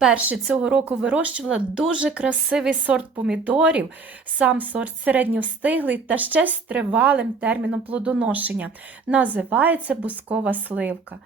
Вперше цього року вирощувала дуже красивий сорт помідорів, сам сорт середньостиглий та ще з тривалим терміном плодоношення. Називається бускова сливка.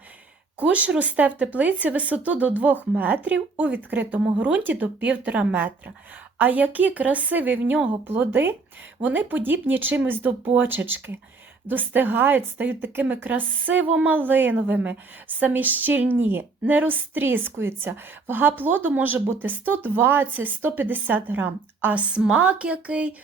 Кущ росте в теплиці висоту до 2 метрів, у відкритому ґрунті до 1,5 метра. А які красиві в нього плоди, вони подібні чимось до почечки. Достигають, стають такими красиво-малиновими, самі щільні, не розтріскуються. Вага плоду може бути 120-150 грам, а смак який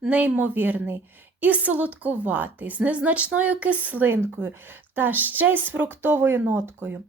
неймовірний. І солодкуватий, з незначною кислинкою та ще й з фруктовою ноткою.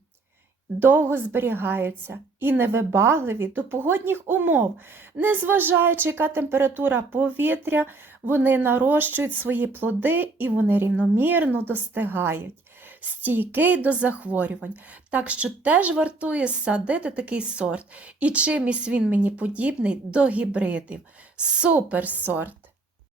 Довго зберігаються і невибагливі до погодних умов, незважаючи, яка температура повітря, вони нарощують свої плоди і вони рівномірно достигають. Стійкий до захворювань, так що теж вартує садити такий сорт. І чимось він мені подібний до гібридів. Супер сорт!